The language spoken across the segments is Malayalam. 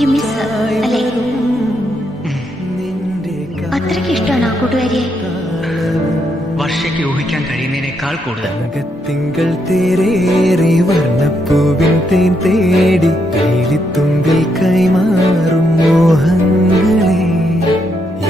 യു മിസ് അല്ലേ? അത്രയ്ക്ക് ഇഷ്ടമാണ് ആ കൂട്ടുകാരിയെ? വർഷയ്ക്ക് ഊഹിക്കാൻ കഴിയുന്നതിനേക്കാൾ കൂടുതൽ. തിങ്കൾ തേരേറി വർണപ്പൂവിൻ തേൻ തേടി തേലിത്തുമ്പിൽ കൈമാറും മോഹങ്ങളെ.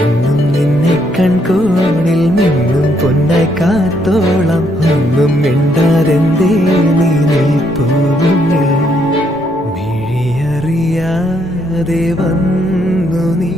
എന്നും നിന്നെ കൺകോണിൽ നിന്നും പൊന്നായി കാത്തോളം മിഴിയറിയാതെ വന്നു നീ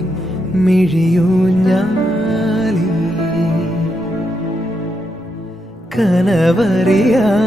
മിഴിയൂ ഞാലി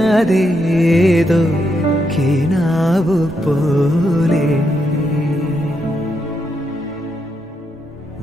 കനവറിയാതേതോ കിനാവു പോലെ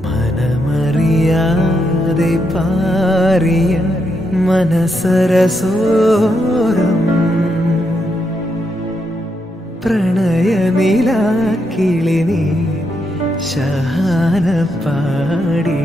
മനമറിയാതെ പാറിയ മനസരസോരം പ്രണയനിലാക്കിളി നീ ശഹാന പാടി.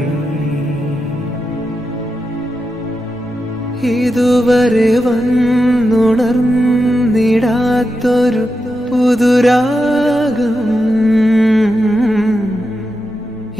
ഇതുവരെ വന്നുണർന്നിടാത്തൊരു പുതുരാഗം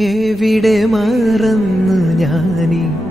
എവിടെ മറന്നു ഞാനീ